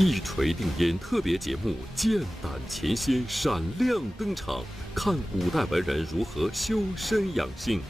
一锤定音特别节目，剑胆琴心闪亮登场，看古代文人如何修身养性。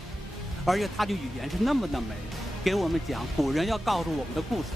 而且他的语言是那么的美，给我们讲古人要告诉我们的故事。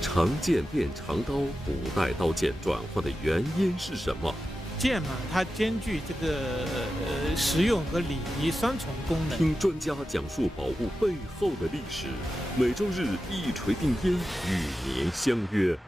长剑变长刀，古代刀剑转换的原因是什么？剑嘛，它兼具这个呃实用和礼仪双重功能。听专家讲述宝物背后的历史，每周日一锤定音与您相约。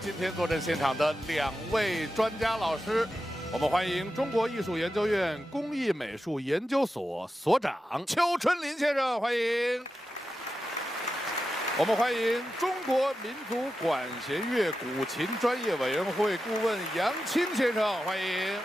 今天坐镇现场的两位专家老师，我们欢迎中国艺术研究院工艺美术研究所所长邱春林先生，欢迎。我们欢迎中国民族管弦乐古琴专业委员会顾问杨青先生，欢迎。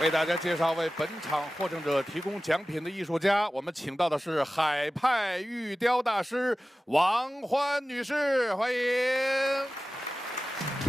为大家介绍为本场获胜者提供奖品的艺术家，我们请到的是海派玉雕大师王欢女士，欢迎。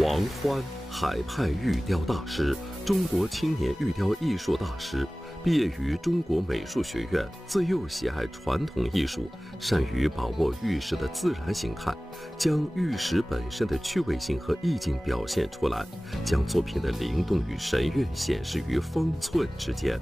王欢，海派玉雕大师，中国青年玉雕艺术大师，毕业于中国美术学院。自幼喜爱传统艺术，善于把握玉石的自然形态，将玉石本身的趣味性和意境表现出来，将作品的灵动与神韵显示于方寸之间。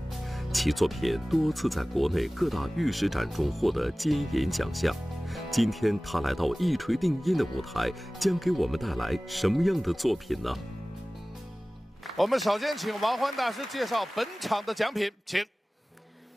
其作品多次在国内各大玉石展中获得金银奖项。今天他来到一锤定音的舞台，将给我们带来什么样的作品呢？我们首先请王欢大师介绍本场的奖品，请。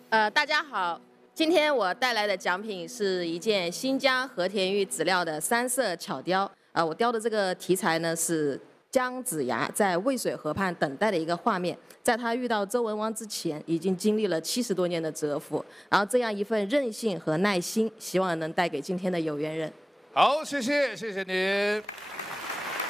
呃，大家好，今天我带来的奖品是一件新疆和田玉籽料的三色巧雕。啊、我雕的这个题材呢是姜子牙在渭水河畔等待的一个画面，在他遇到周文王之前，已经经历了七十多年的蛰伏，然后这样一份韧性和耐心，希望能带给今天的有缘人。好，谢谢，谢谢您。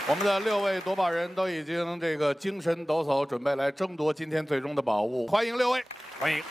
我们的六位夺宝人都已经这个精神抖擞，准备来争夺今天最终的宝物。欢迎六位，欢迎。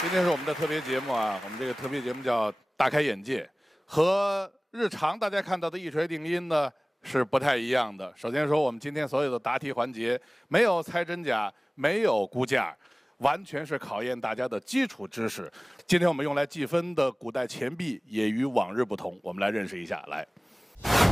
今天是我们的特别节目啊，我们这个特别节目叫“大开眼界”，和日常大家看到的一锤定音呢是不太一样的。首先说，我们今天所有的答题环节没有猜真假，没有估价，完全是考验大家的基础知识。今天我们用来计分的古代钱币也与往日不同，我们来认识一下。来，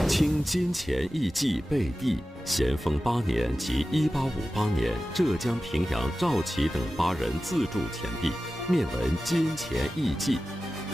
清金钱艺伎贝地，咸丰八年及一八五八年，浙江平阳赵启等八人自铸钱币，面纹金钱艺伎，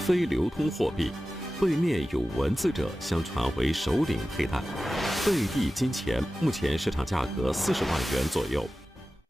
非流通货币。背面有文字者，相传为首领佩戴。贝地金钱目前市场价格四十万元左右。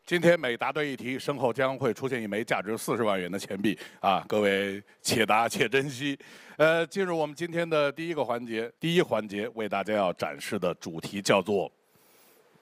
今天每答对一题，身后将会出现一枚价值四十万元的钱币啊！各位且答且珍惜。呃，进入我们今天的第一个环节，第一环节为大家要展示的主题叫做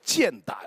剑胆。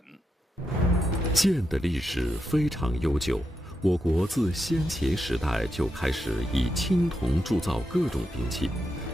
剑的历史非常悠久，我国自先秦时代就开始以青铜铸造各种兵器，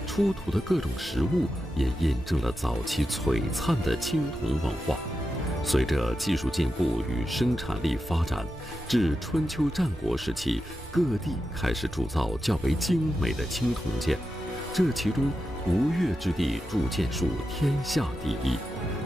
出土的各种实物也印证了早期璀璨的青铜文化。随着技术进步与生产力发展，至春秋战国时期，各地开始铸造较为精美的青铜剑。这其中，吴越之地铸剑术天下第一。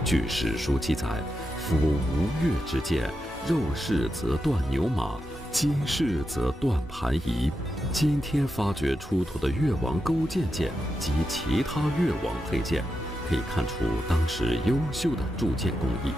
据史书记载，夫吴越之剑，肉饰则断牛马，金饰则断盘仪。今天发掘出土的越王勾践剑及其他越王佩剑，可以看出当时优秀的铸剑工艺。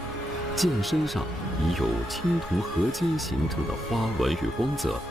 剑身上已有青铜合金形成的花纹与光泽，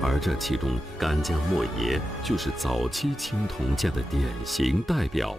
而这其中干将莫邪就是早期青铜剑的典型代表。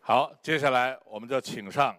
好，接下来我们就请上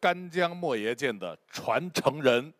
干将莫邪剑的传承人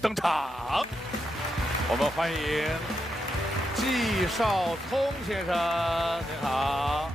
登场。我们欢迎季少聪先生，您好。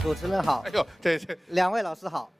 主持人好哎，呦，这这两位老师好，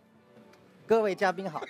各位嘉宾好。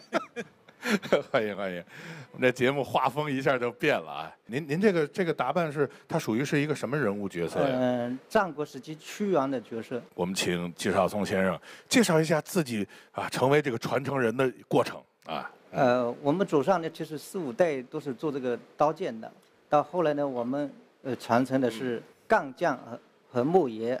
欢迎欢迎，我们这节目画风一下就变了啊！您您这个这个打扮是，它属于是一个什么人物角色呀？嗯，战国时期屈原的角色。我们请纪少聪先生介绍一下自己啊，成为这个传承人的过程啊。呃，我们祖上呢，其实四五代都是做这个刀剑的，到后来呢，我们呃传承的是干将和和木爷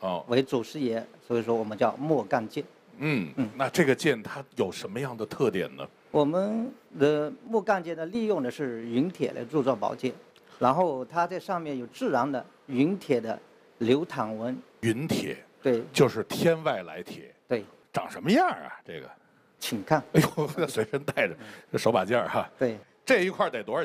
哦，为祖师爷，所以说我们叫木干剑。嗯嗯那这个剑它有什么样的特点呢？我们的木干剑呢，利用的是云铁来铸造宝剑，然后它在上面有自然的云铁的流淌纹。云铁对就是天外来铁，对，长什么样啊？这个，请看。哎呦，随身带着这手把件儿哈，对，这一块得多少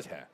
钱？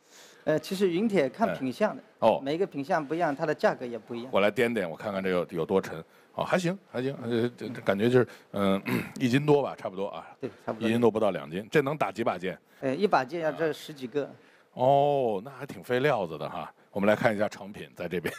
呃，其实云铁看哎品相的，哦，每个品相不一样，它的价格也不一样。我来掂掂，我看看这有有多沉。哦，还行还行，呃，这这感觉就是嗯、一斤多吧，差不多啊，对，差不多。一斤多不到两斤，这能打几把剑？呃，一把剑要这十几个。哦，那还挺费料子的哈。我们来看一下成品，在这边。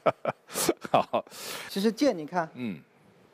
好，其实剑，你看，嗯，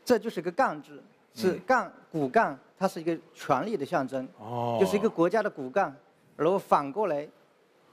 这就是个干字，是嗯干骨干，它是一个权力的象征，哦，就是一个国家的骨干。然后反过来，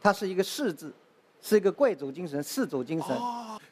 它是一个士字，是一个贵族精神、士族精神。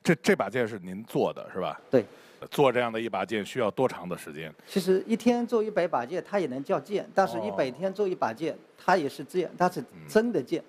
这这把剑是您做的是吧？对，做这样的一把剑需要多长的时间？其实一天做一百把剑，它也能叫剑；但是一百哦天做一把剑，它也是剑，它是真的剑，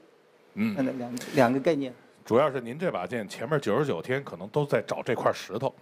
嗯，嗯，两两个概念。主要是您这把剑前面九十九天可能都在找这块石头，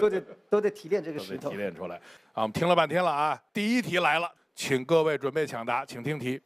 都得都得提炼这个石头提。炼出来。啊，我们听了半天了啊，第一题来了，请各位准备抢答，请听题。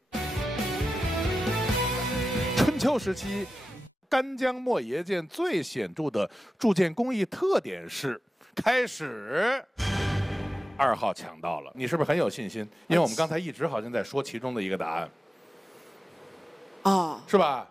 春秋时期，干将莫邪剑最显著的铸剑工艺特点是开始。二号抢到了，你是不是很有信心？因为我们刚才一直好像在说其中的一个答案，啊，是吧？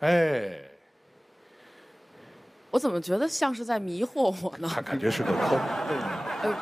哎，我怎么觉得像是在迷惑我呢？他感觉是个坑。呃，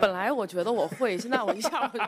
本来我觉得我会，现在我一下我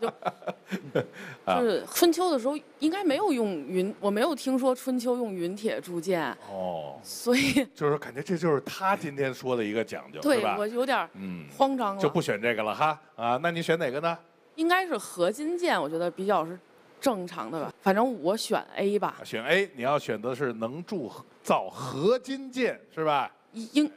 就就 就是春秋的时候应该没有用云，我没有听说春秋用云铁铸剑，哦，所以 就是感觉这就是他今天说的一个讲究，对吧？我有点嗯，慌张了。就不选这个了哈啊？那你选哪个呢？应该是合金剑，我觉得比较是正常的吧。反正我选 A 吧，选 A，你要选的是能铸造合金剑是吧？应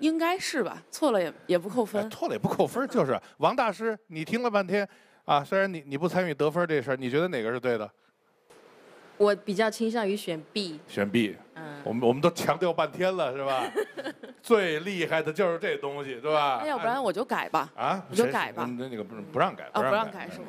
应该是吧，错了也也不扣哎分。错了也不扣分，就是王大师，你听了半天啊，虽然你你不参与得分这事儿，你觉得哪个是对的？我比较倾向于选 B。选 B。嗯，我们我们都强调半天了，是吧？最厉害的就是这东西，对吧？那要不然我就改吧。啊，我就改吧嗯那那个不是不让改，啊，不让改改是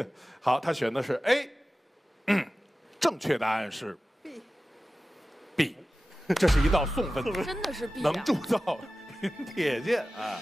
吗？好，他选的是 A，嗯 正确答案是 B。B，这是一道送分题，真的是 B 啊、能铸造云铁剑啊。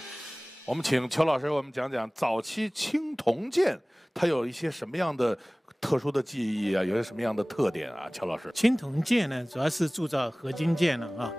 我们请邱老师给我们讲讲早期青铜剑，它有一些什么样的特殊的技艺啊？有些什么样的特点啊？乔老师，青铜剑呢，主要是铸造合金剑了啊。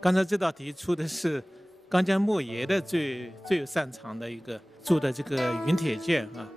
刚才这道题出的是刚将莫邪的最最擅长的一个铸的这个云铁剑啊。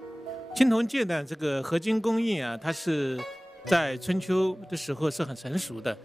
青铜剑呢，这个合金工艺啊，它是在春秋的时候是很成熟的。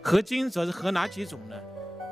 合金主要是合哪几种呢？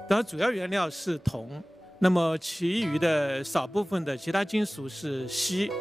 当然主要原料是铜，那么其余的少部分的其他金属是锡，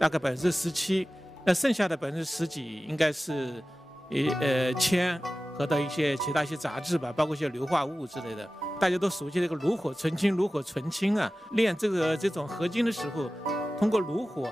大概百分之十七，那剩下的百分之十几应该是一呃铅和的一些其他一些杂质吧，包括一些硫化物之类的。大家都熟悉这个炉火纯青，炉火纯青啊，炼这个这种合金的时候，通过炉火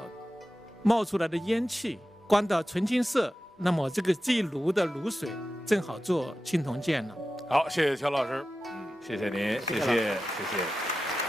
冒出来的烟气关到纯青色，那么这个这一炉的炉水正好做青铜剑了。好，谢谢乔老师，嗯，谢谢您，谢谢，谢谢谢，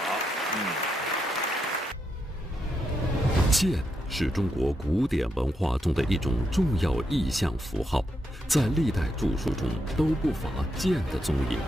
好，嗯。剑是中国古典文化中的一种重要意象符号，在历代著述中都不乏剑的踪影。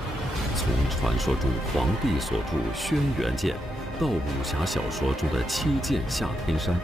从传说中皇帝所铸轩辕剑，到武侠小说中的七剑下天山，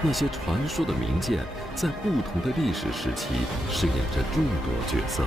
那些传说的名剑在不同的历史时期饰演着众多角色。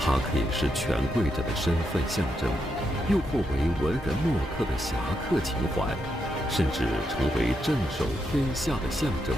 它可以是权贵者的身份象征，又或为文人墨客的侠客情怀，甚至成为镇守天下的象征。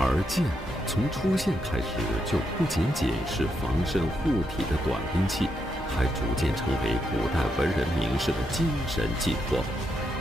而剑从出现开始就不仅仅是防身护体的短兵器，还逐渐成为古代文人名士的精神寄托。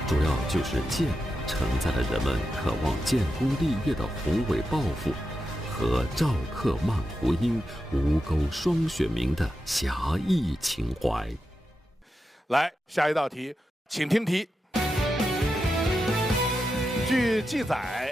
主要就是剑承载了人们渴望建功立业的宏伟抱负，和赵克曼胡英、吴钩双雪明的侠义情怀。来，下一道题，请听题。据记载，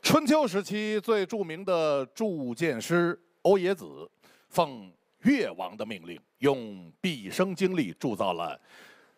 春秋时期最著名的铸剑师欧冶子，奉越王的命令，用毕生精力铸造了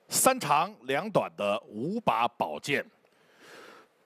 三长两短的五把宝剑。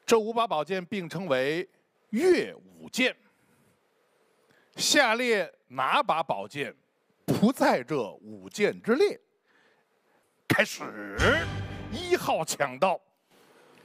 这五把宝剑并称为越五剑。下列哪把宝剑不在这五剑之列？开始，一号抢到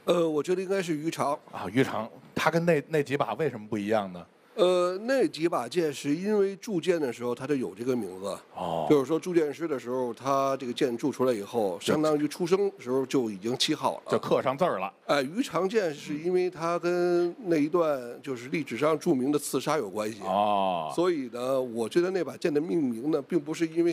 呃，我觉得应该是鱼肠。啊！鱼肠，它跟那那几把为什么不一样呢？呃，那几把剑是因为铸剑的时候它就有这个名字，哦就是说铸剑师的时候，他这个剑铸出来以后，相当于出生时候就已经漆好了。就刻上字儿了。哎，鱼肠剑是因为它跟那一段就是历史上著名的刺杀有关系。哦，所以呢，我觉得那把剑的命名呢，并不是因为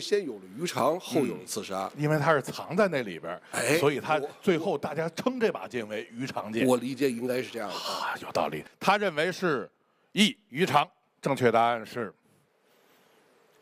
先有了鱼肠，后有了刺杀。因为它是藏在那里边儿，哎所以它最后大家称这把剑为鱼肠剑。我理解应该是这样的。啊，有道理。他认为是一鱼肠，正确答案是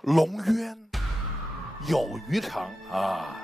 龙渊，有鱼肠啊。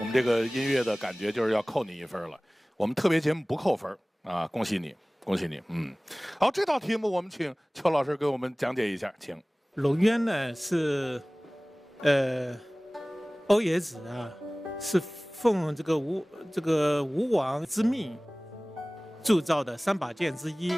我们这个音乐的感觉就是要扣你一分了。我们特别节目不扣分啊，恭喜你，恭喜你。嗯，好，这道题目我们请邱老师给我们讲解一下，请。龙渊呢是，呃，欧冶子啊，是奉这个吴这个吴王之命铸造的三把剑之一，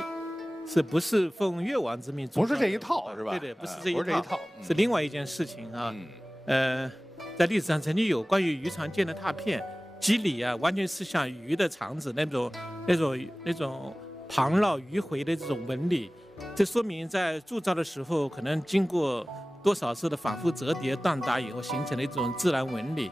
是不是奉越王之命？不是这一套是吧？对对，不是哎这一不是一套，是另外一件事情啊。嗯呃，在历史上曾经有关于鱼肠剑的拓片，肌理啊，完全是像鱼的肠子那种、那种、那种旁绕迂回的这种纹理。这说明在铸造的时候，可能经过多少次的反复折叠、锻打以后，形成了一种自然纹理。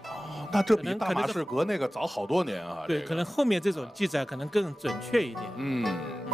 哦，那这比大马士革那个早好多年啊。对，可能后面这种记载可能更准确一点。嗯，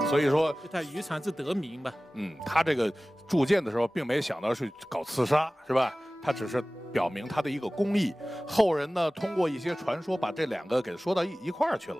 所以说就它鱼肠之得名吧。嗯，他这个铸剑的时候，并没想到是搞刺杀，是吧？他只是表明他的一个工艺。后人呢，通过一些传说，把这两个给说到一一块儿去了，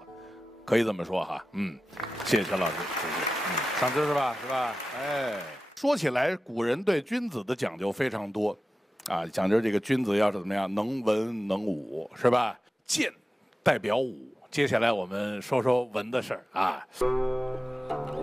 可以这么说哈。嗯，谢谢陈老师，谢谢。嗯，长知识吧，是吧？哎，说起来，古人对君子的讲究非常多，啊，讲究这个君子要是怎么样，能文能武，是吧？剑代表武。接下来我们说说文的事儿啊。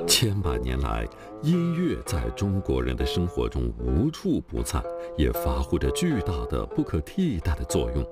千百年来，音乐在中国人的生活中无处不在，也发挥着巨大的、不可替代的作用。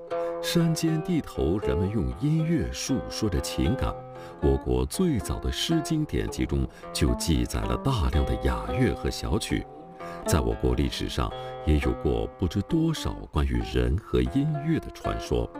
山间地头，人们用音乐诉说着情感。我国最早的《诗经》典籍中就记载了大量的雅乐和小曲。在我国历史上，也有过不知多少关于人和音乐的传说。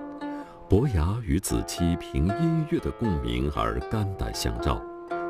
伯牙与子期凭音乐的共鸣而肝胆相照。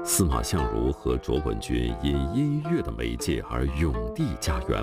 司马相如和卓文君因音乐的媒介而永缔家园，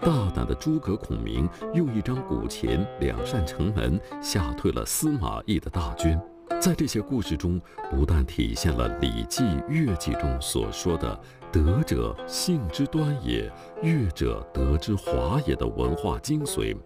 大胆的诸葛孔明用一张古琴两扇城门吓退了司马懿的大军。在这些故事中，不但体现了《礼记·乐记》中所说的“德者性之端也，乐者德之华也”的文化精髓，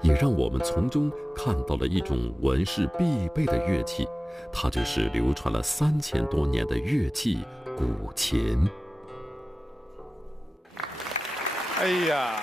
也让我们从中看到了一种文士必备的乐器。它就是流传了三千多年的乐器——古琴。哎呀，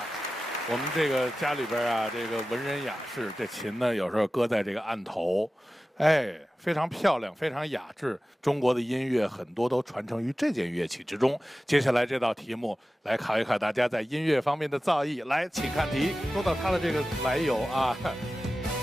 我们这个家里边啊，这个文人雅士，这琴呢有时候搁在这个案头，哎，非常漂亮，非常雅致。中国的音乐很多都传承于这件乐器之中。接下来这道题目来考一考大家在音乐方面的造诣。来，请看题。说到它的这个来由啊，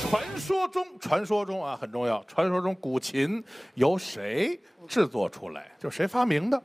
传说中，传说中啊很重要。传说中古琴由谁制作出来？就谁发明的？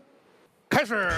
开始，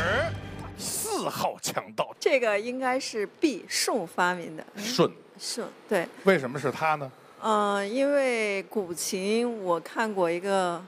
四号强盗，这个应该是毕顺发明的。顺顺对，为什么是他呢？嗯、因为古琴我看过一个，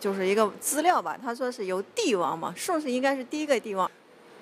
就是一个资料吧，他说是由帝王嘛，舜是应该是第一个帝王。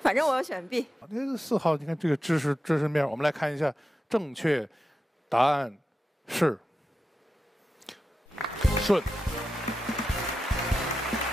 反正我要选 B。那个四号，你看这个知识知识面，我们来看一下，正确答案是舜。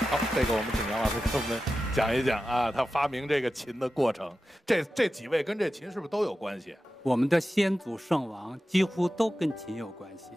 好，这个我们请杨老师给我们讲一讲啊，他发明这个琴的过程。这这几位跟这琴是不是都有关系？我们的先祖圣王几乎都跟琴有关系，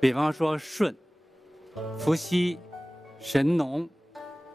比方说舜、伏羲、神农，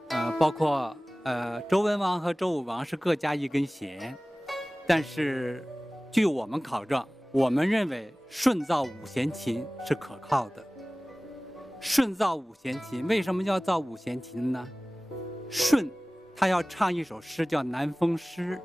呃，包括呃周文王和周武王是各加一根弦，但是据我们考证，我们认为舜造五弦琴是可靠的。舜造五弦琴，为什么要造五弦琴呢？舜他要唱一首诗叫《南风诗》，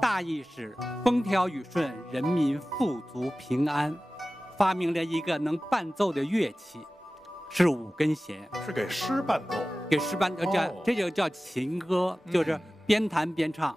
大意是风调雨顺，人民富足平安，发明了一个能伴奏的乐器，是五根弦，是给诗伴奏，给诗伴奏叫、哦这就叫琴歌，就是边弹边唱。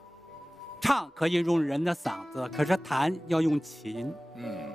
唱可以用人的嗓子，可是弹要用琴，嗯，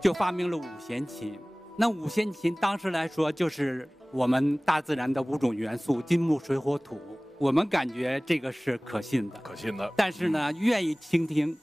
就发明了五弦琴。那五弦琴当时来说，就是我们大自然的五种元素：金木水火土。我们感觉这个是可信的，可信的。但是呢，愿意倾听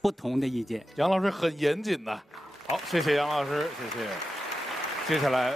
不同的意见。杨老师很严谨呐。好，谢谢杨老师，谢谢。接下来，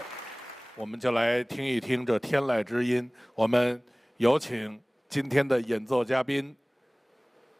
我们就来听一听这天籁之音。我们有请今天的演奏嘉宾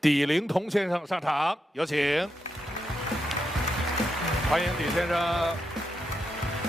李灵童先生上场，有请。欢迎李先生。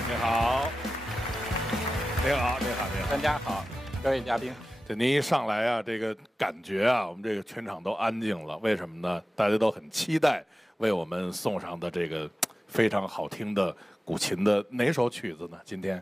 你好，你好，你好，你好。大家好，各位嘉宾。这您一上来啊，这个感觉啊，我们这个全场都安静了。为什么呢？大家都很期待为我们送上的这个非常好听的古琴的哪首曲子呢？今天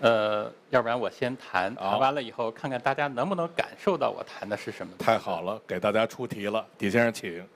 呃，要不然我先弹，弹完了以后看看大家能不能感受到我弹的是什么。太好了，给大家出题了。李先生，请。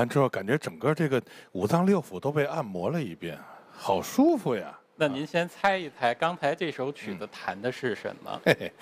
完之后，感觉整个这个五脏六腑都被按摩了一遍，好舒服呀！那您先猜一猜，刚才这首曲子弹的是什么？嘿嘿，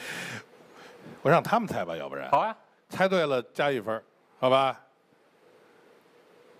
我让他们猜吧，要不然。好啊，猜对了加一分，好吧？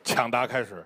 抢答开始。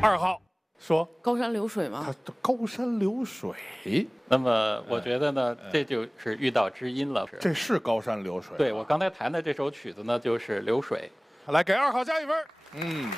二号说高山流水吗？他高山流水，那么我觉得呢，这就是遇到知音了。这是高山流水。对我刚才弹的这首曲子呢，就是流水。来给二号加一分儿。嗯，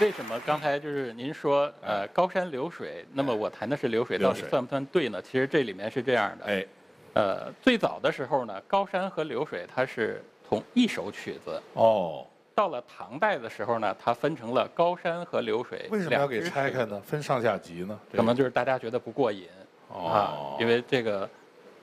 为什么刚才就是您说呃高山流水？那么我弹的是流水，到底算不算对呢？其实这里面是这样的。哎，呃，最早的时候呢，高山和流水它是同一首曲子。哦。到了唐代的时候呢，它分成了高山和流水。为什么要给拆开呢？分上下集呢？可能就是大家觉得不过瘾、哦、啊，因为这个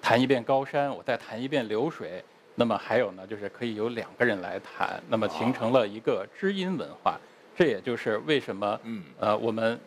弹一遍高山，我再弹一遍流水，那么还有呢，就是可以有两个人来弹，那么形成了一个知音文化。这也就是为什么，嗯，呃，我们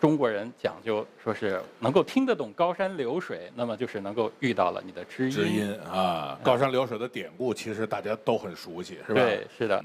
中国人讲究说是能够听得懂高山流水，那么就是能够遇到了你的知音。知音啊，高山流水的典故其实大家都很熟悉，是吧？对，是的。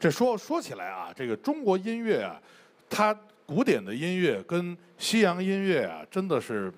这说说起来啊，这个中国音乐啊，它古典的音乐跟西洋音乐啊，真的是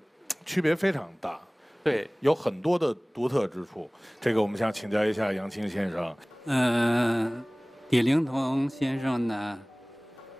区别非常大。对，有很多的独特之处。这个我们想请教一下杨青先生。嗯，李灵彤先生呢，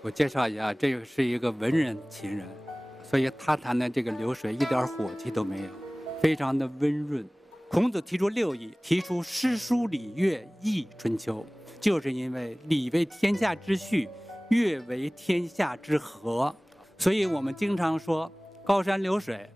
我介绍一下，这个是一个文人琴人，所以他弹的这个流水一点火气都没有，非常的温润。孔子提出六艺，提出诗书礼乐易春秋。就是因为礼为天下之序，乐为天下之和，所以我们经常说高山流水，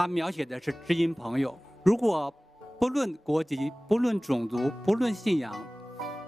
他描写的是知音朋友。如果不论国籍、不论种族、不论信仰、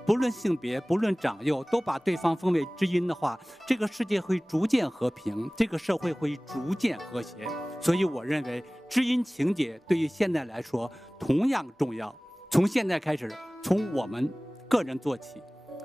不论性别、不论长幼，都把对方封为知音的话，这个世界会逐渐和平，这个社会会逐渐和谐。所以我认为知音情节对于现在来说同样重要。从现在开始，从我们。个人做起，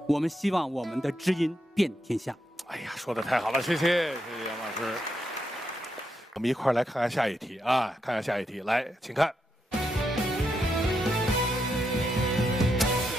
我们希望我们的知音遍天下。哎呀，说的太好了，谢谢，谢谢杨老师。我们一块来看看下一题啊，看看下一题，来，请看。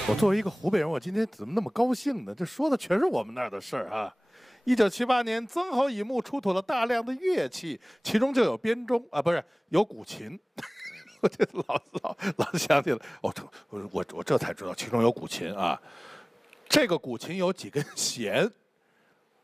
我作为一个湖北人，我今天怎么那么高兴呢？这说的全是我们那儿的事儿啊！一九七八年，曾侯乙墓出土了大量的乐器，其中就有编钟啊，不是有古琴。我这老老老想起来，我我我我这才知道，其中有古琴啊。这个古琴有几根弦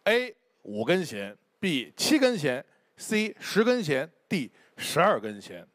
？A 五根弦，B 七根弦，C 十根弦，D 十二根弦。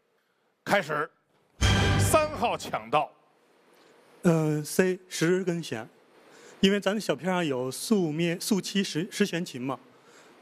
开始，三号抢到。呃，C 十根弦，因为咱的小片上有素面素七十十弦琴嘛，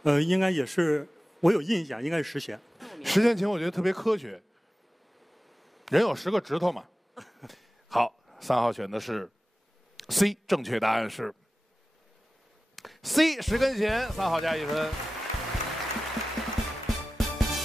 呃，应该也是我有印象，应该是十弦。十弦琴我觉得特别科学，人有十个指头嘛。好，三号选的是 C，正确答案是 C 十根弦，三号加一分。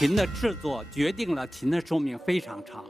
琴的制作决定了琴的寿命非常长。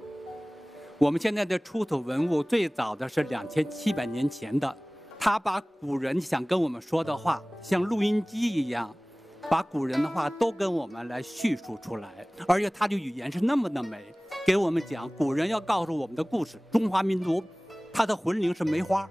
我们现在的出土文物最早的是两千七百年前的，他把古人想跟我们说的话，像录音机一样，把古人的话都跟我们来叙述出来，而且他的语言是那么的美，给我们讲古人要告诉我们的故事。中华民族，它的魂灵是梅花，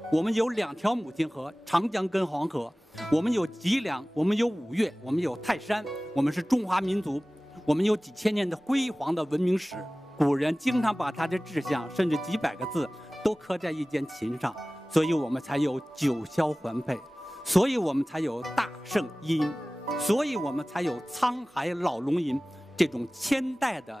我们有两条母亲河，长江跟黄河，我们有脊梁，我们有五岳，我们有泰山，我们是中华民族，我们有几千年的辉煌的文明史。古人经常把他的志向，甚至几百个字，都刻在一件琴上，所以我们才有九霄环佩，所以我们才有大圣音，所以我们才有沧海老龙吟这种千代的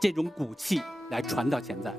这种骨气来传到现在。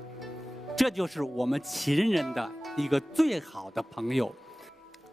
这就是我们秦人的一个最好的朋友。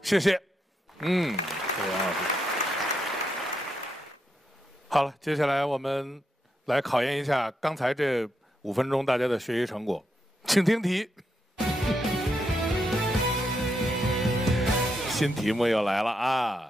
谢谢，嗯，谢谢老师。好了，接下来我们。来考验一下刚才这五分钟大家的学习成果，请听题。新题目又来了啊！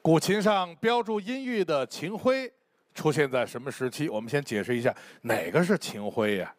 古琴上标注音域的琴徽出现在什么时期？我们先解释一下哪个是琴徽呀？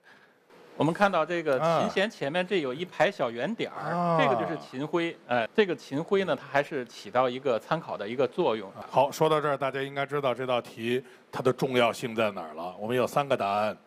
我们看到这个琴弦前面这有一排小圆点儿，这个就是琴徽。哎，这个琴徽呢，它还是起到一个参考的一个作用。好，说到这儿，大家应该知道这道题它的重要性在哪儿了。我们有三个答案：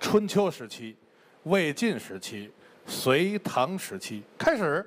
春秋时期、魏晋时期、隋唐时期。开始，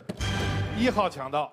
一号抢到。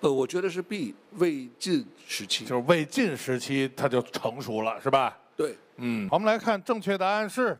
呃，我觉得是 B，魏晋时期。就是魏晋时期，它就成熟了，是吧？对。嗯，我们来看正确答案是。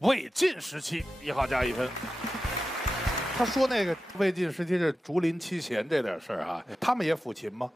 魏晋时期，一号加一分。他说那个魏晋时期是竹林七贤这点事儿啊，他们也抚琴吗？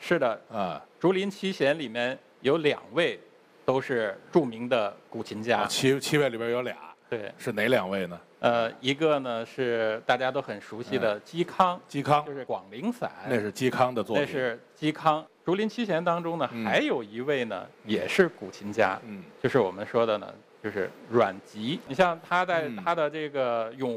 是的，啊，竹林七贤里面有两位都是著名的古琴家。七七位里边有俩，对，是哪两位呢？呃，一个呢是大家都很熟悉的嵇康，嵇康就是《广陵散》，那是嵇康的作品。那是嵇康。竹林七贤当中呢，还有一位呢也是古琴家，嗯，就是我们说的呢。就是阮籍，你像他在他的这个咏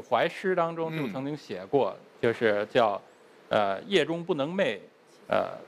怀诗当中就曾经写过，就是叫，呃，夜中不能寐，呃，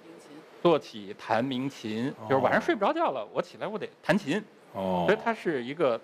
坐起弹鸣琴，就是晚上睡不着觉了，我起来我得弹琴。哦，所以他是一个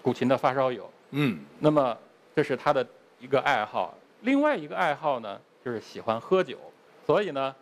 古琴的发烧友。嗯，那么这是他的一个爱好，另外一个爱好呢，就是喜欢喝酒，所以呢，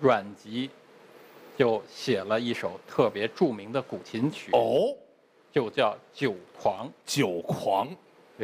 阮籍就写了一首特别著名的古琴曲。哦。就叫《酒狂》，酒狂，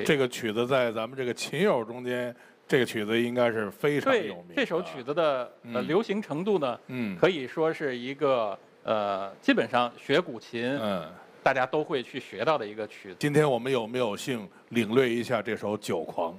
这个曲子在咱们这个琴友中间，这个曲子应该是非常有名。这首曲子的呃流行程度呢，嗯，可以说是一个呃，基本上学古琴，嗯，大家都会去学到的一个曲子。今天我们有没有幸领略一下这首《酒狂》？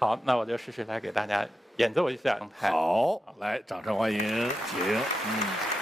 好，那我就试试来给大家演奏一下。好，来，掌声欢迎，请，嗯。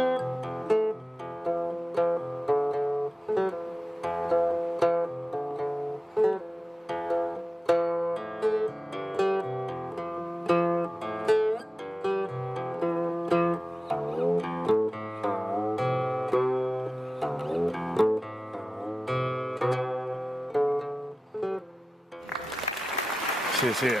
谢谢。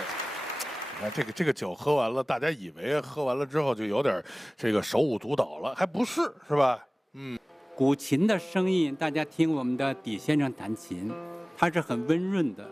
这个这个酒喝完了，大家以为喝完了之后就有点这个手舞足蹈了，还不是是吧？嗯，古琴的声音，大家听我们的底先生弹琴，它是很温润的，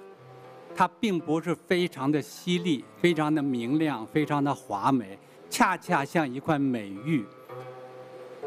它并不是非常的犀利，非常的明亮，非常的华美，恰恰像一块美玉，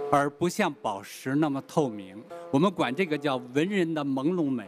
而不像宝石那么透明。我们管这个叫文人的朦胧美、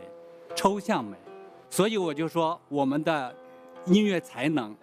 抽象美。所以我就说，我们的音乐才能，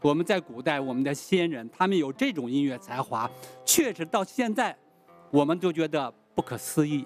我们在古代，我们的先人他们有这种音乐才华，确实到现在。我们都觉得不可思议，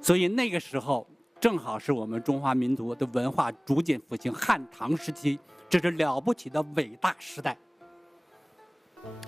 所以那个时候正好是我们中华民族的文化逐渐复兴，汉唐时期，这是了不起的伟大时代。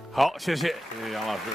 好，谢谢，谢谢杨老师。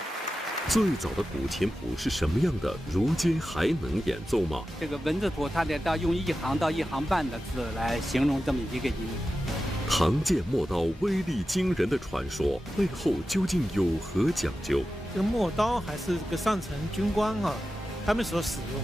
最早的古琴谱是什么样的？如今还能演奏吗？这个文字谱，它得到用一行到一行半的字来形容这么一个音。唐剑陌刀威力惊人的传说背后究竟有何讲究？这个陌刀还是这个上层军官啊，他们所使用。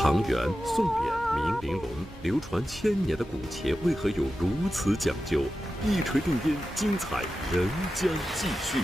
唐元、宋典、明玲珑流传千年的古琴，为何有如此讲究？一锤定音，精彩仍将继续。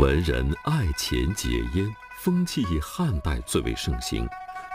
文人爱琴解烟，风气以汉代最为盛行。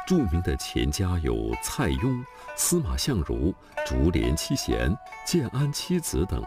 著名的钱家有蔡邕、司马相如、竹帘七贤、建安七子等，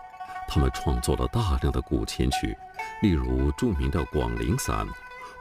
他们创作了大量的古琴曲。例如著名的《广陵散》，《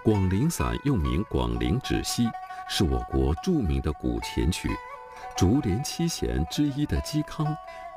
广陵散》又名《广陵止息》，是我国著名的古琴曲。竹帘七贤之一的嵇康，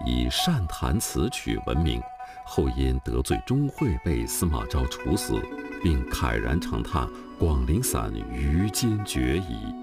以善弹此曲闻名，后因得罪钟会被司马昭处死，并慨然长叹：“广陵散于今绝矣。”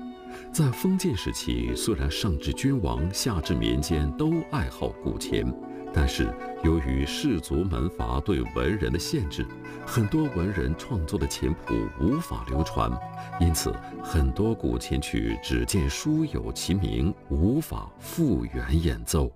在封建时期，虽然上至君王，下至民间都爱好古琴。但是，由于士族门阀对文人的限制，很多文人创作的琴谱无法流传，因此很多古琴曲只见书有其名，无法复原演奏。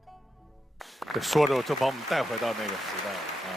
这说着就把我们带回到那个时代了啊！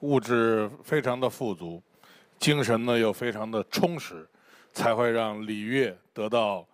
物质非常的富足，精神呢又非常的充实，才会让礼乐得到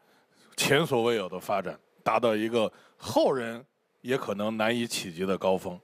前所未有的发展，达到一个后人。也可能难以企及的高峰，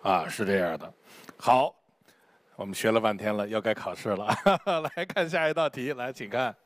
啊，是这样的。好，我们学了半天了，要该考试了。来看下一道题，来，请看。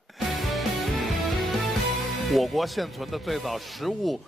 我国现存的最早实物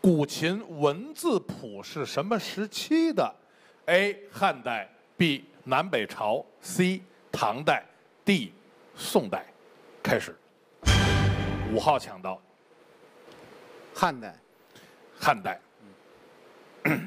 古琴文字谱是什么时期的？A. 汉代 B. 南北朝 C. 唐代 D. 宋代。开始。五号抢到。汉代。汉代。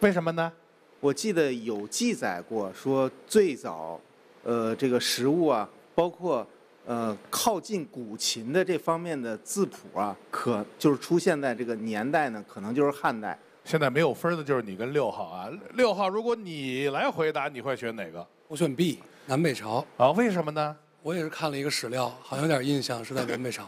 为什么呢？我记得有记载过，说最早，呃，这个食物啊，包括呃靠近古琴的这方面的字谱啊，可就是出现在这个年代呢，可能就是汉代。现在没有分的就是你跟六号啊。六号，如果你来回答，你会选哪个？我选 B，南北朝。啊，为什么呢？我也是看了一个史料，好像有点印象是在南北朝。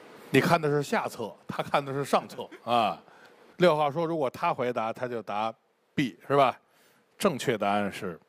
你看的是下册，他看的是上册啊。六号说：“如果他回答，他就答 B，是吧？正确答案是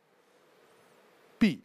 B。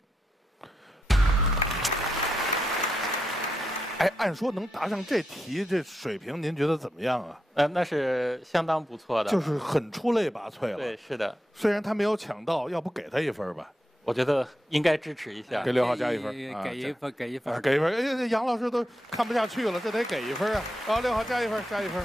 哎，按说能答上这题，这水平您觉得怎么样啊？呃，那是相当不错的，就是很出类拔萃了。对，是的。虽然他没有抢到，要不给他一分吧？我觉得应该支持一下，给六号加一分，给一分，给一分，给一分。哎，杨老师都看不下去了，这得给一分啊！啊，六号加一分，加一分，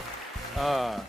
啊。”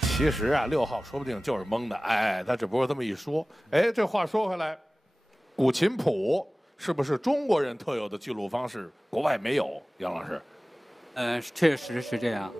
其实啊，六号说不定就是蒙的，哎，他只不过这么一说。哎，这话说回来，古琴谱是不是中国人特有的记录方式？国外没有，杨老师。嗯，确实是这样。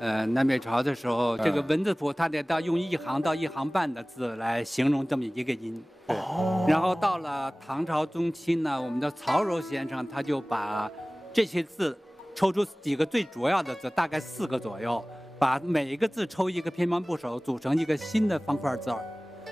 呃，南北朝的时候，这个文字谱它得到用一行到一行半的字来形容这么一个音。哦。然后到了唐朝中期呢，我们的曹柔先生他就把这些字抽出几个最主要的字，大概四个左右。把每一个字抽一个偏旁部首，组成一个新的方块字儿，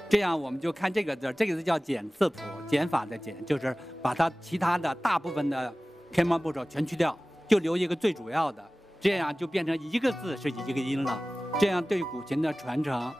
这样我们就看这个字，这个字叫简字谱，减法的减，就是把它其他的大部分的偏旁部首全去掉，就留一个最主要的，这样就变成一个字是一个音了。这样对古琴的传承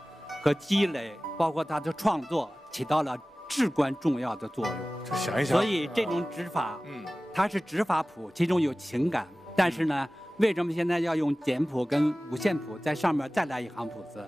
和积累，包括它的创作，起到了至关重要的作用。想一想，所以这种指法，嗯，它是指法谱，其中有情感，但是呢。为什么现在要用简谱跟五线谱在上面再来一行谱子？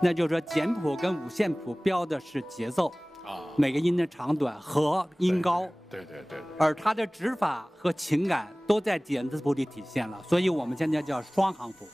那就是说简谱跟五线谱标的是节奏啊，每个音的长短和音高。对对对。而它的指法和情感都在简字谱里体现了，所以我们现在叫双行谱。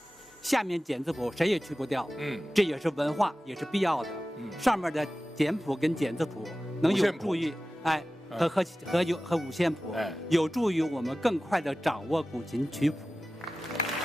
下面简字谱谁也去不掉，嗯，这也是文化，也是必要的。嗯，上面的简谱跟简字谱能有助于，哎，和和和有和五线谱，哎，有助于我们更快的掌握古琴曲谱。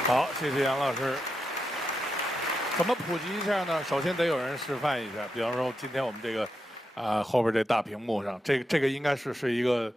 好，谢谢杨老师。怎么普及一下呢？首先得有人示范一下，比方说今天我们这个，啊，后边这大屏幕上，这这个应该是是一个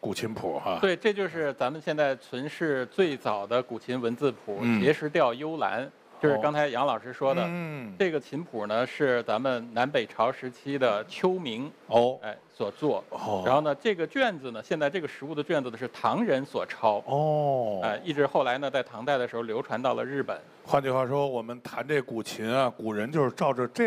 古琴谱哈。对，这就是咱们现在存世最早的古琴文字谱《碣石调幽兰》。就是刚才杨老师说的，嗯这个琴谱呢是咱们南北朝时期的丘明哦，哎所作。哦。然后呢，这个卷子呢，现在这个实物的卷子呢是唐人所抄。哦。哎，一直后来呢，在唐代的时候流传到了日本。换句话说，我们弹这古琴啊，古人就是照着这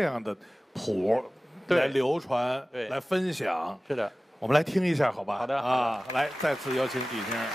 样的谱来流传，来分享。是的。我们来听一下，好吧？好的。啊，来，再次有请李先生。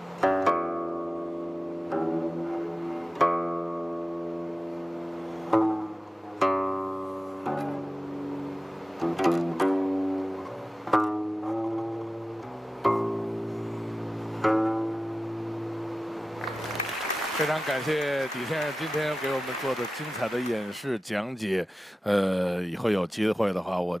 非常感谢李先生今天给我们做的精彩的演示讲解。呃，以后有机会的话，我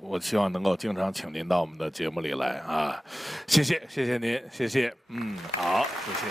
我希望能够经常请您到我们的节目里来啊！谢谢，谢谢您，谢谢。嗯，好，谢谢。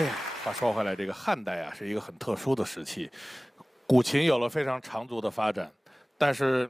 哎呀，话说回来，这个汉代啊是一个很特殊的时期，古琴有了非常长足的发展，但是。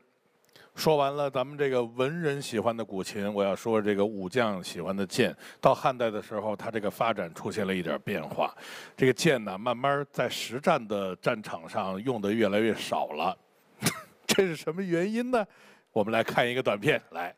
说完了，咱们这个文人喜欢的古琴，我要说这个武将喜欢的剑。到汉代的时候，它这个发展出现了一点变化，这个剑呢，慢慢在实战的战场上用的越来越少了。这是什么原因呢？我们来看一个短片。来，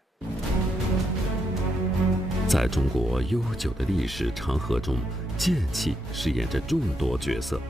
在中国悠久的历史长河中，剑器饰演着众多角色。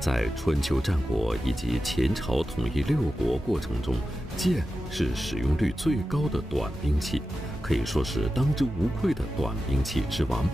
在春秋战国以及前朝统一六国过程中，剑是使用率最高的短兵器，可以说是当之无愧的短兵器之王。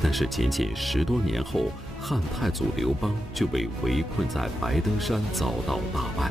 但是仅仅十多年后，汉太祖刘邦就被围困在白登山，遭到大败，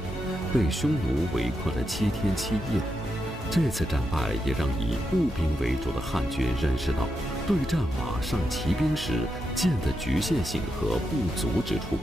被匈奴围困了七天七夜。这次战败也让以步兵为主的汉军认识到，对战马上骑兵时剑的局限性和不足之处。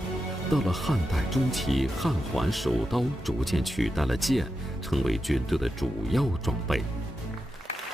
到了汉代中期，汉桓手刀逐渐取代了剑，成为军队的主要装备。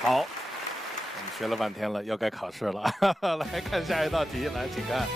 好，我们学了半天了，又该考试了。来看下一道题，来，请看。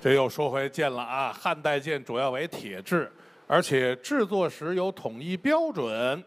这又说回剑了啊！汉代剑主要为铁制，而且制作时有统一标准。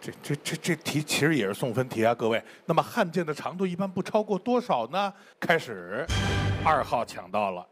这这这这题其实也是送分题啊，各位。那么汉剑的长度一般不超过多少呢？开始。二号抢到了，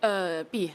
呃，B，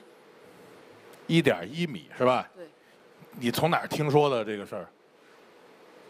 一点一米是吧？对。你从哪儿听说的这个事儿？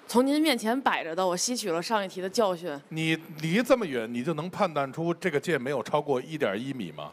从您面前摆着的，我吸取了上一题的教训。你离这么远，你就能判断出这个剑没有超过一点一米吗？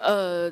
呃，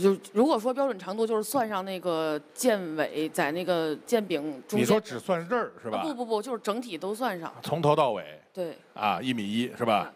就如果说标准长度，就是算上那个剑尾在那个剑柄中间。你说只算刃儿是吧？不不不，就是整体都算上。从头到尾。对。啊，一米一是吧？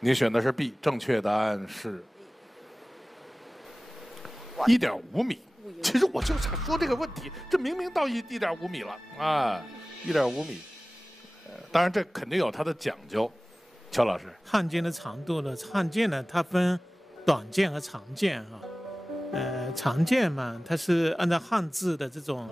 你选的是 B，正确答案是一点五米。其实我就想说这个问题，这明明到一一点五米了啊，一点五米。当然这肯定有它的讲究。乔老师，汉剑的长度呢？汉剑呢，它分短剑和长剑啊。呃，长剑嘛，它是按照汉字的这种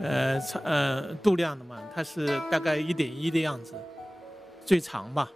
呃长呃度量的嘛，它是大概一点一的样子，最长吧。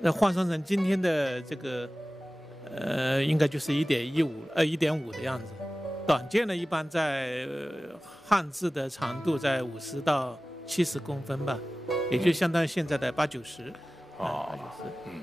那换算成今天的这个，呃，应该就是一点一五，呃，一点五的样子。短剑呢，一般在汉字的长度在五十到七十公分吧，也就相当于现在的八九十。哦，嗯，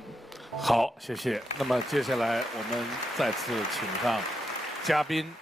好，谢谢。那么接下来我们再次请上嘉宾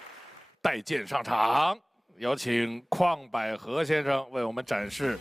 带剑上场，有请邝百合先生为我们展示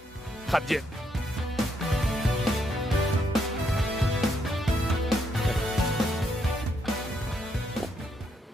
汉剑。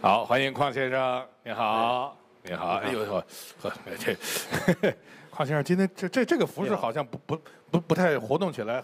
好，欢迎邝先生，你好，你好，哎呦呵，呵，这 邝先生今天这这这个服饰好像不不不不太活动起来，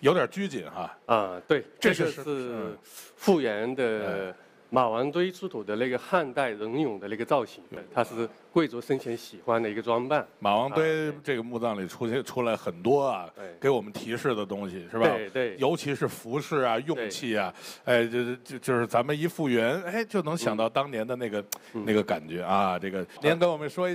有点拘谨哈。啊，对，这这个是是复原的马王堆出土的那个汉代人俑的那个造型，它是贵族生前喜欢的一个装扮。马王堆这个墓葬里出现出来很多啊，给我们提示的东西是吧？对对。尤其是服饰啊、用器啊，哎，就就就是咱们一复原，哎，就能想到当年的那个那个感觉啊。这个您跟我们说一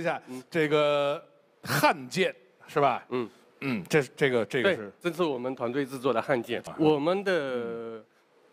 下这个汉剑是吧？嗯。嗯，这是这个这个是，这是我们团队制作的汉剑。我们的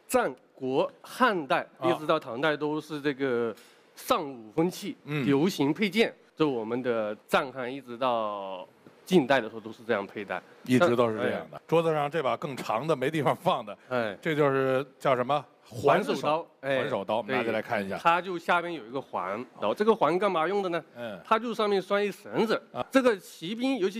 战国、汉代啊。一直到唐代都是这个尚武风气嗯。流行配件，就我们的战汉一直到近代的时候都是这样佩戴，一直都是这样哎。的。桌子上这把更长的没地方放的，哎，这就是叫什么？环手刀，哎。环手刀，我们拿起来看一下。它就下边有一个环，然后这个环干嘛用的呢？嗯，它就上面拴一绳子。这个骑兵，尤其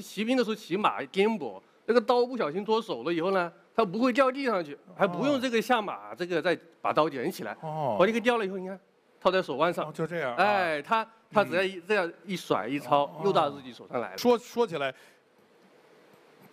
骑兵的时候骑马颠簸，这个刀不小心脱手了以后呢，它不会掉地上去，还不用这个下马这个再把刀捡起来。哦把这个掉了以后，你看套在手腕上，就这样。哎，它它只要一这样一甩一抄，又到自己手上来了。说说起来，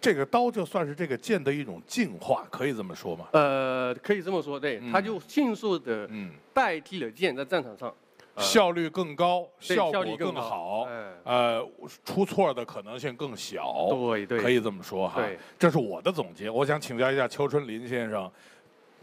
这个刀就算是这个剑的一种进化，可以这么说吗？呃，可以这么说，对，它就迅速的代替了剑在战场上。呃效率更高，效果更好哎，呃，出错的可能性更小。对对可以这么说哈。这是我的总结。我想请教一下邱春林先生，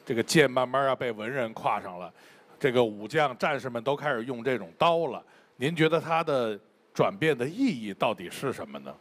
这个剑慢慢啊被文人跨上了，这个武将战士们都开始用这种刀了。您觉得它的转变的意义到底是什么呢？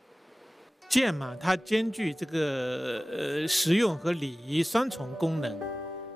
剑嘛，它兼具这个呃实用和礼仪双重功能。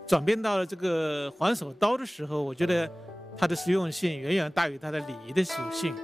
转变到了这个还手刀的时候，我觉得它的实用性远远大于它的礼仪的属性。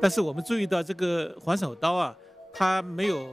但是我们注意到这个环手刀啊，它没有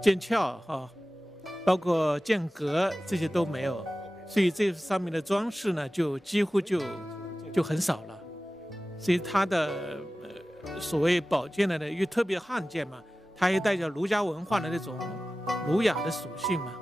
剑鞘哈、包括剑格这些都没有，所以这上面的装饰呢，就几乎就就很少了。所以它的呃所谓宝剑的呢，因为特别汉剑嘛，它也带着儒家文化的那种儒雅的属性嘛，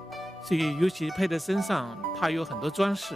所以尤其配在身上，它有很多装饰。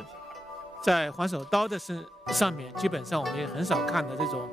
在环手刀的身上面，基本上我们也很少看到这种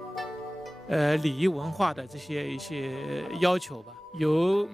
呃礼仪文化的这些一些要求吧。由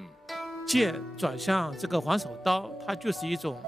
剑转向这个环手刀，它就是一种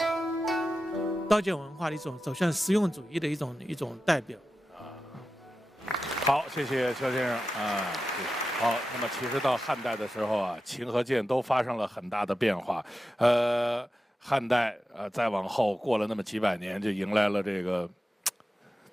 刀剑文化的一种走向实用主义的一种一种代表啊。好，谢谢肖先生啊。好，那么其实到汉代的时候啊，琴和剑都发生了很大的变化。呃，汉代呃再往后过了那么几百年，就迎来了这个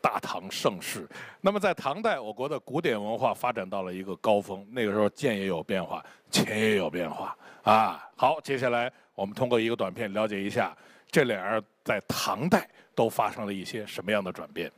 大唐盛世。那么在唐代，我国的古典文化发展到了一个高峰，那个时候剑也有变化，琴也有变化啊。好，接下来我们通过一个短片了解一下这俩人在唐代都发生了一些什么样的转变。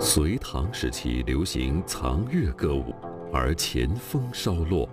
隋唐时期流行藏乐歌舞，而琴风稍落，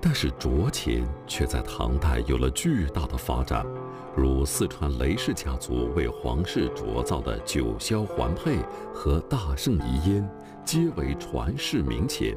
但是斫琴却在唐代有了巨大的发展，如四川雷氏家族为皇室琢造的九霄环佩和大圣遗烟，皆为传世名琴。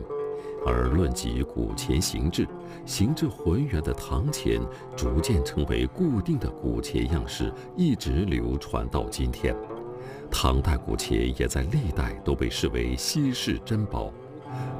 而论及古琴形制，形制浑圆的唐琴逐渐成为固定的古琴样式，一直流传到今天。唐代古琴也在历代都被视为稀世珍宝。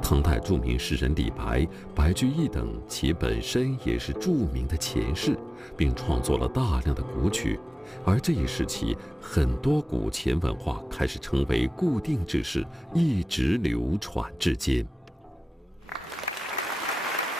唐代著名诗人李白、白居易等，其本身也是著名的琴士，并创作了大量的古曲。而这一时期，很多古琴文化开始成为固定之事，一直流传至今。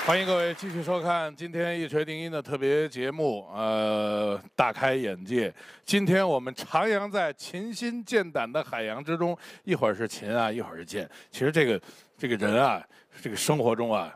欢迎各位继续收看今天一锤定音的特别节目，呃，大开眼界。今天我们徜徉在琴心剑胆的海洋之中，一会儿是琴啊，一会儿是剑。其实这个这个人啊，这个生活中啊，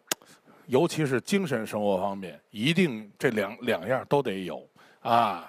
尤其是精神生活方面，一定这两两样都得有啊。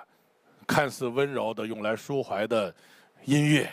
看似温柔的用来抒怀的音乐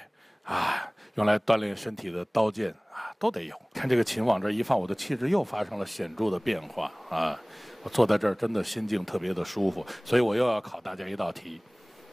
啊，用来锻炼身体的刀剑，都得有。看这个琴往这一放，我的气质又发生了显著的变化啊！我坐在这儿真的心境特别的舒服，所以我又要考大家一道题，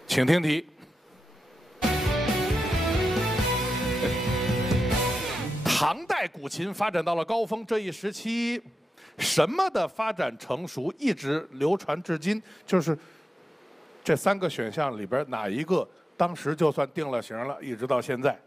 请听题。唐代古琴发展到了高峰，这一时期，什么的发展成熟一直流传至今？就是这三个选项里边哪一个当时就算定了型了，一直到现在。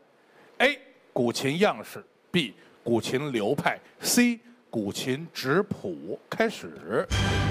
A. 古琴样式，B. 古琴流派，C. 古琴指谱。开始，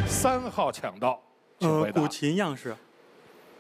三号抢到，请回答。呃，古琴样式，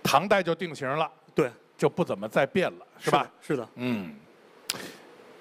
唐代就定型了，对，就不怎么再变了，是吧？是的，嗯。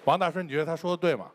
王大师，你觉得他说的对吗？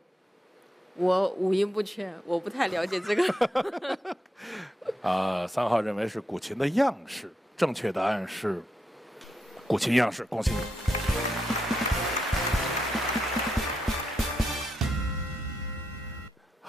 我五音不全，我不太了解这个。啊，三号认为是古琴的样式，正确答案是古琴样式，恭喜你。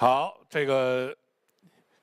好，这个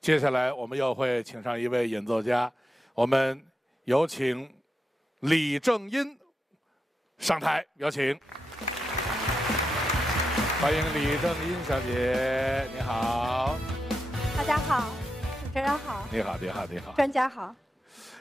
接下来我们又会请上一位演奏家，我们有请李正音上台，有请，欢迎李正音小姐，你好，大家好，主持人好，你好，你好，你好，专家好。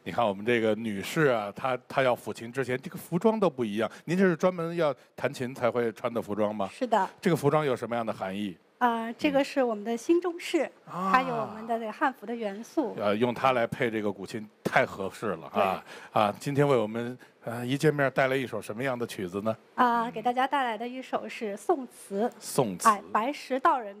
你看我们这个女士啊，她她要抚琴之前，这个服装都不一样。您这是专门要弹琴才会穿的服装吗？是的。这个服装有什么样的含义？啊，这个是我们的新中式，它有我们的这个汉服的元素。呃，用它来配这个古琴太合适了啊！啊，今天为我们呃一见面带来一首什么样的曲子呢？啊，给大家带来的一首是宋词。宋词。哎，白石道人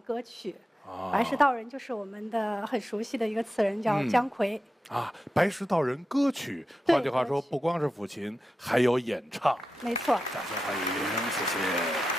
歌曲。白石道人就是我们的很熟悉的一个词人，叫姜夔。啊，白石道人歌曲，换句话说，不光是抚琴，还有演唱。没错。掌声欢迎，谢谢。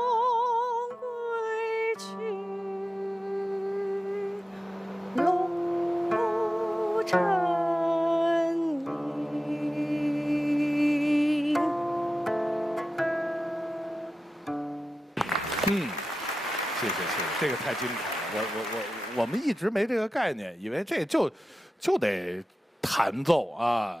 一直没这个概念，以为这就就得弹奏啊，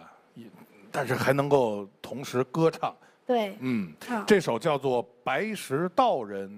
但是还能够同时歌唱。对，嗯，这首叫做《白石道人》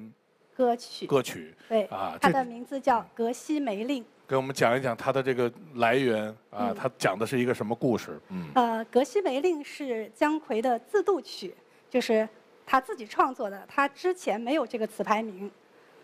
歌曲。歌曲，对啊，它的名字叫《格西梅令》。给我们讲一讲它的这个来源啊，它讲的是一个什么故事？嗯，呃，《格西梅令》是姜夔的自度曲，就是他自己创作的，他之前没有这个词牌名，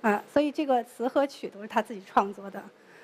啊，所以这个词和曲都是他自己创作的。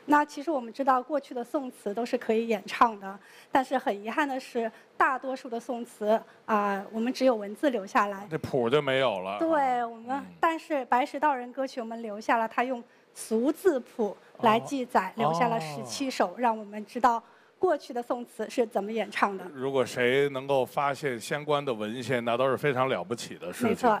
那其实我们知道，过去的宋词都是可以演唱的，但是很遗憾的是，大多数的宋词啊，我们只有文字留下来，这谱就没有了。对我们，但是白石道人歌曲我们留下了，他用俗字谱来记载，留下了十七首，让我们知道。过去的宋词是怎么演唱的？如果谁能够发现相关的文献，那都是非常了不起的事情。没错，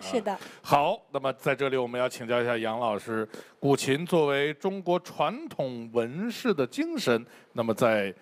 是的。好，那么在这里我们要请教一下杨老师，古琴作为中国传统文饰的精神，那么在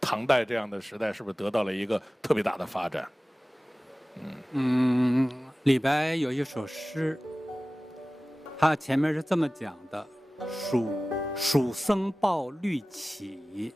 唐代这样的时代，是不是得到了一个特别大的发展？嗯嗯，李白有一首诗，他前面是这么讲的：“蜀蜀僧抱绿绮。”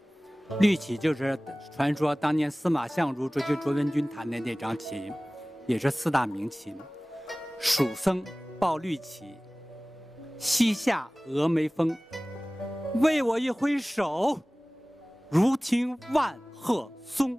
绿绮就是传说当年司马相如追卓文君弹的那张琴，也是四大名琴。蜀僧抱绿绮，西下峨眉峰，为我一挥手，如听万壑松。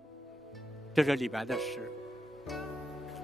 这是李白的诗。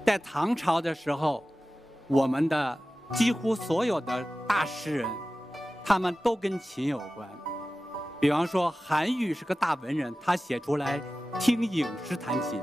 在唐朝的时候，我们的几乎所有的大诗人，他们都跟琴有关。比方说，韩愈是个大文人，他写出来听影诗弹琴。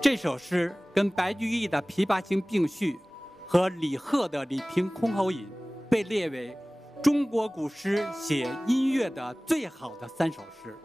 这首诗跟白居易的《琵琶行》并序，和李贺的《李瓶箜篌引》被列为中国古诗写音乐的最好的三首诗。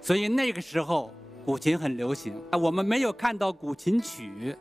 所以那个时候古琴很流行。我们没有看到古琴曲，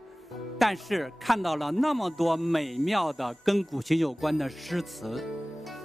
但是看到了那么多美妙的跟古琴有关的诗词，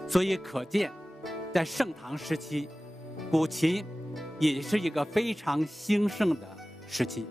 所以可见。在盛唐时期，古琴也是一个非常兴盛的时期。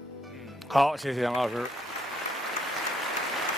好，谢谢杨老师。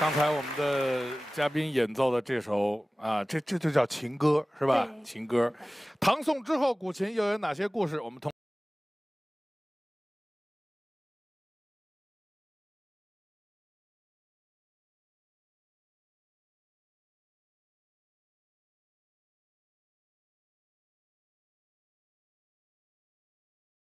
刚才我们的嘉宾演奏的这首啊，这这就叫情歌是吧？情歌，唐宋之后古琴又有哪些故事？我们同。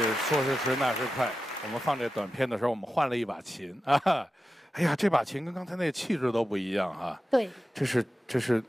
呃，说时迟，那时快。我们放这短片的时候，我们换了一把琴啊！哎呀，这把琴跟刚才那气质都不一样啊！对，这是这是，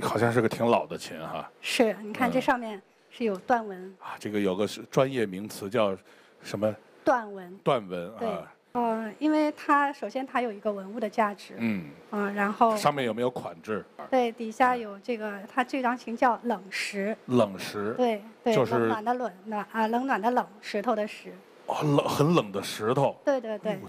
好像是个挺老的琴哈。是，你看这上面是有断纹。啊，这个有个是专业名词叫什么？断纹。断纹对啊。呃，因为它首先它有一个文物的价值。嗯。啊，然后。上面有没有款制？对，底下有这个，它这张琴叫冷石。冷石。对对。就是冷暖的冷暖啊，冷暖的冷，石头的石。哦，冷很冷的石头。对对对。我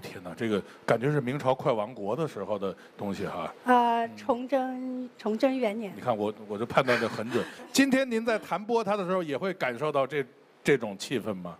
天哪，这个感觉是明朝快亡国的时候的东西哈。呃，崇祯崇祯元年。你看我，我就判断的很准。今天您在弹拨它的时候，也会感受到这这种气氛吗？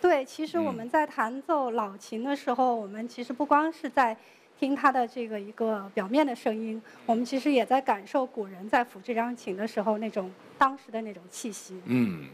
对，其实我们在弹奏老琴的时候，我们其实不光是在听它的这个一个表面的声音，我们其实也在感受古人在抚这张琴的时候那种当时的那种气息。嗯，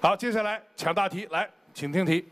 好，接下来抢大题，来，请听题。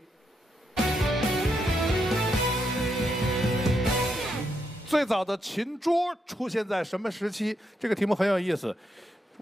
最早的琴桌出现在什么时期？这个题目很有意思。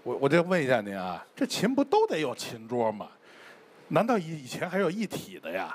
我我再问一下您啊，这琴不都得有琴桌吗？难道以以前还有一体的呀？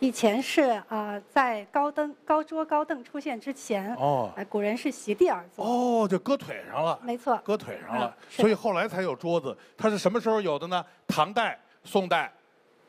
以前是呃，在高灯、高桌、高凳出现之前，哦，呃，古人是席地而坐。哦，就搁腿上了。没错，搁腿上了，是所以后来才有桌子。它是什么时候有的呢？唐代、宋代、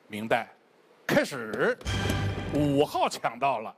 明代，开始。五号抢到了，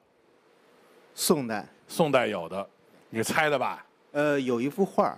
宋代，宋代有的，你猜的吧？呃，有一幅画，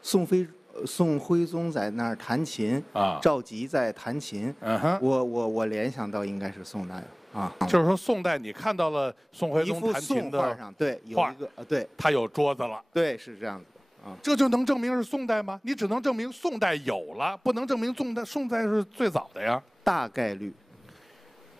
宋徽呃宋徽宗在那儿弹琴啊赵佶在弹琴。嗯哼，我我我联想到应该是宋代啊，就是说宋代你看到了宋徽宗弹琴的画上，对，有一个呃，对，他有桌子了。对，是这样子的啊。这就能证明是宋代吗？你只能证明宋代有了，不能证明宋代宋代是最早的呀。大概率。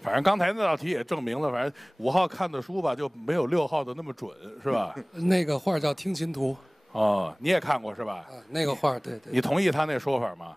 反正刚才那道题也证明了，反正五号看的书吧就没有六号的那么准，是吧？那个画叫《听琴图》。哦，你也看过是吧？那个画，对对。你同意他那说法吗？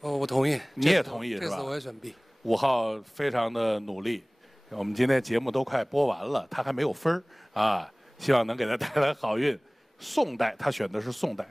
哦，我同意。你也同意是吧？这次我也选 B。五号非常的努力，我们今天节目都快播完了，他还没有分儿啊，希望能给他带来好运。宋代，他选的是宋代，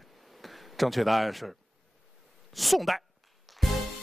正确答案是宋代，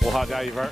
五号加一分。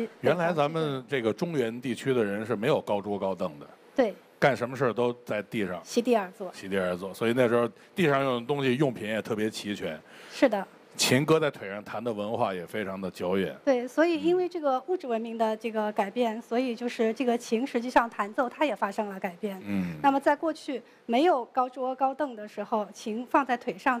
原来咱们这个中原地区的人是没有高桌高凳的，对，干什么事儿都在地上席地而坐。席地而坐，所以那时候地上用的东西用品也特别齐全。是的，琴搁在腿上弹的文化也非常的久远。对，所以因为这个物质文明的这个改变，所以就是这个琴实际上弹奏它也发生了改变。嗯。那么在过去没有高桌高凳的时候，琴放在腿上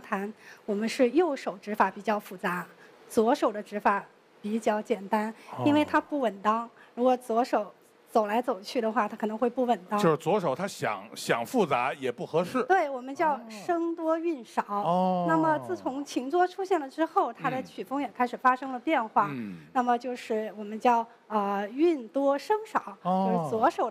弹，我们是右手指法比较复杂，左手的指法比较简单，因为它不稳当。如果左手走来走去的话，它可能会不稳当。就是左手他想想复杂也不合适。对，我们叫声多韵少。哦。那么自从琴桌出现了之后，它的曲风也开始发生了变化。嗯。那么就是我们叫呃韵多声少，哦就是左手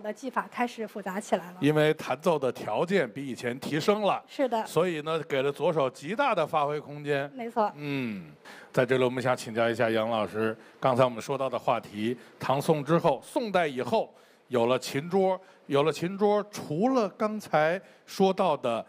的技法开始复杂起来了。因为弹奏的条件比以前提升了。是的。所以呢，给了左手极大的发挥空间。没错。嗯，在这里我们想请教一下杨老师，刚才我们说到的话题，唐宋之后，宋代以后有了琴桌，有了琴桌，除了刚才说到的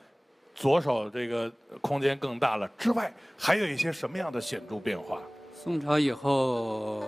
左手这个空间更大了之外，还有一些什么样的显著变化？宋朝以后，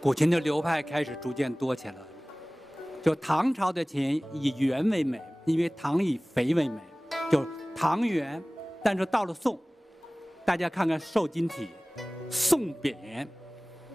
古琴的流派开始逐渐多起来了。就唐朝的琴以圆为美，因为唐以肥为美，就唐圆。但是到了宋，大家看看瘦金体，宋扁。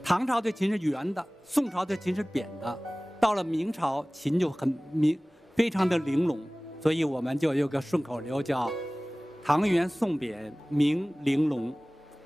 唐朝的琴是圆的，宋朝的琴是扁的。到了明朝，琴就很明，非常的玲珑。所以我们就有个顺口溜叫“唐圆宋扁明玲珑”，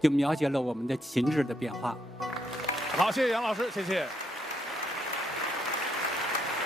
就描写了我们的琴质的变化。好，谢谢杨老师，谢谢。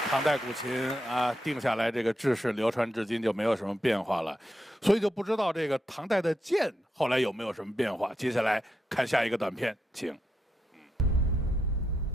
唐代古琴啊，定下来这个制式流传至今就没有什么变化了，所以就不知道这个唐代的剑后来有没有什么变化。接下来看下一个短片，请。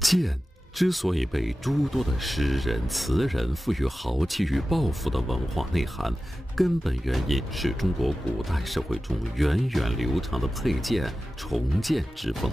剑之所以被诸多的诗人、词人赋予豪气与抱负的文化内涵，根本原因是中国古代社会中源远流长的佩剑、重剑之风。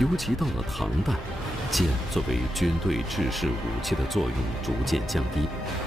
尤其到了唐代，剑作为军队制式武器的作用逐渐降低，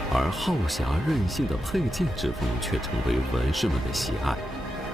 而好侠任性的佩剑之风却成为文士们的喜爱。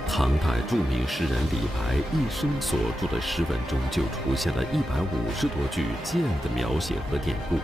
唐代著名诗人李白一生所著的诗文中，就出现了一百五十多句剑的描写和典故。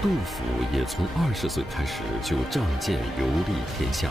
杜甫也从二十岁开始就仗剑游历天下。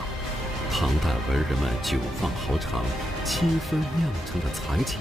唐代文人们久放豪肠，七分酿成的才情，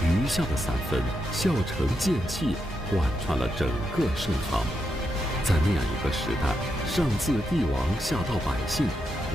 余下的三分笑成剑气，贯穿了整个盛唐。在那样一个时代，上自帝王，下到百姓，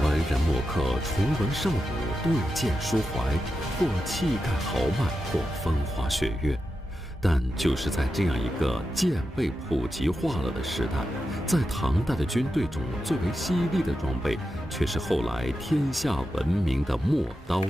文人墨客重文尚武，对剑抒怀，或气概豪迈，或风花雪月。但就是在这样一个剑被普及化了的时代，在唐代的军队中最为犀利的装备，却是后来天下闻名的陌刀。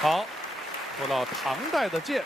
好，说到唐代的剑，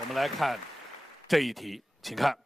我们来看这一题，请看。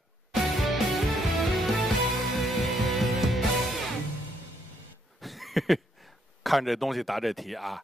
看这东西答这题啊！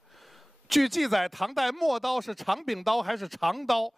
据记载，唐代陌刀是长柄刀还是长刀？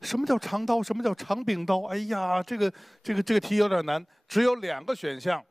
什么叫长刀？什么叫长柄刀？哎呀，这个这个这个题有点难，只有两个选项。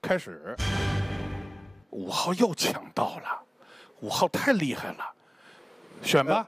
开始，五号又抢到了，五号太厉害了，选吧。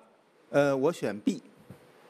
呃，我选 B，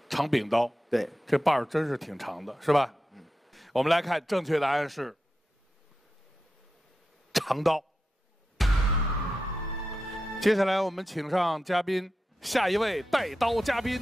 长柄刀。对，这把儿真是挺长的，是吧？嗯。我们来看，正确答案是长刀。接下来我们请上嘉宾，下一位带刀嘉宾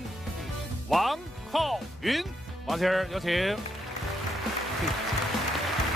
王浩云，王先生有请。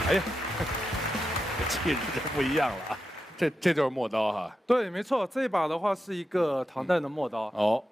哎呀，这气质就不一样了啊！这这就是陌刀哈。对，没错，这把的话是一个唐代的陌刀。哦，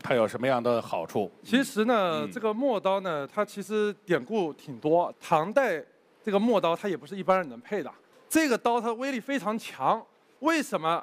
它有什么样的好处？其实呢，这个陌刀呢，它其实典故挺多。唐代这个陌刀它也不是一般人能配的，这个刀它威力非常强。为什么？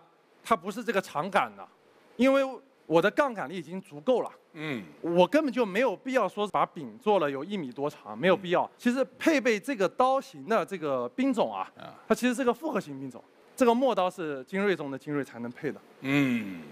它不是这个长杆的，因为我的杠杆力已经足够了。嗯，我根本就没有必要说把柄做了有一米多长，没有必要。其实配备这个刀型的这个兵种啊，它其实是个复合型兵种。这个陌刀是精锐中的精锐才能配的。嗯，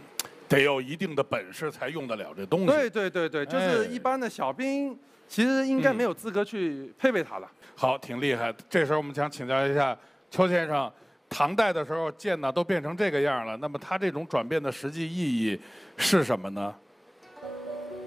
得有一定的本事才用得了这东西。对对对对，就是一般的小兵，其实应该没有资格去配备它的。好，挺厉害。这时候我们想请教一下邱先生。唐代的时候，剑呢都变成这个样了。那么它这种转变的实际意义是什么呢？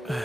哎，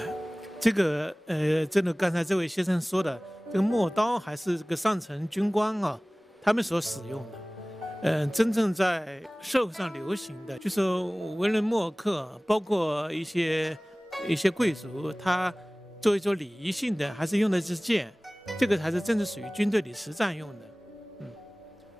这个呃，真的，刚才这位先生说的，这个陌刀还是这个上层军官啊，他们所使用的。嗯，真正在社会上流行的，就是文人墨客，包括一些一些贵族，他作为做礼仪性的，还是用的是剑，这个才是真正属于军队里实战用的。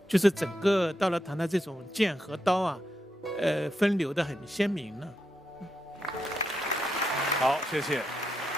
就是整个到了唐代，这种剑和刀啊，呃，分流的很鲜明了。好，谢谢，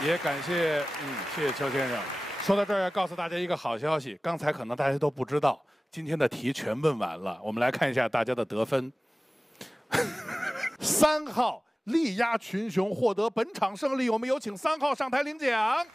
也感谢，嗯，谢谢邱先生。说到这儿，要告诉大家一个好消息，刚才可能大家都不知道，今天的题全问完了。我们来看一下大家的得分。三号力压群雄，获得本场胜利。我们有请三号上台领奖。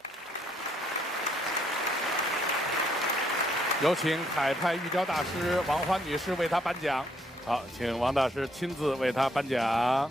有请海派玉雕大师王欢女士为他颁奖。好，请王大师亲自为他颁奖。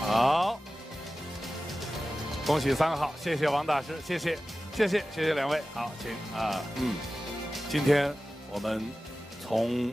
好，恭喜三号，谢谢王大师，谢谢，谢谢，谢谢两位。好，请啊，嗯，今天我们从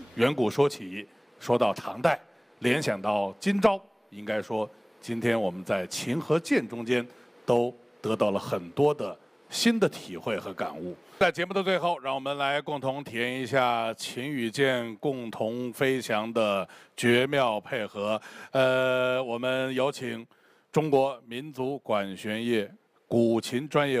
远古说起，说到唐代，联想到今朝，应该说今天我们在琴和剑中间都得到了很多的新的体会和感悟。在节目的最后，让我们来共同体验一下琴与剑共同飞翔的绝妙配合。呃，我们有请中国民族管弦乐古琴专业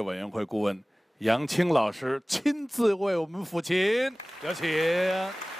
委员会顾问杨青老师亲自为我们抚琴，有请。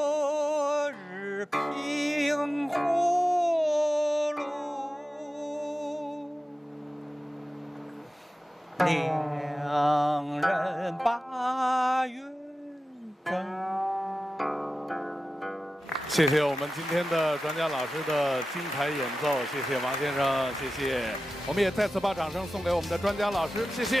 谢谢我们今天的专家老师的精彩演奏，谢谢王先生，谢谢。我们也再次把掌声送给我们的专家老师，谢谢，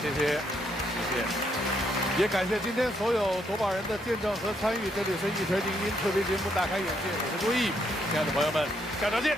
谢谢，谢谢。也感谢今天所有夺宝人的见证和参与。这里是一锤定音特别节目《大开眼界》，我是朱毅，亲爱的朋友们，下周见，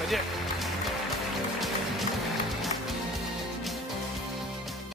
再见。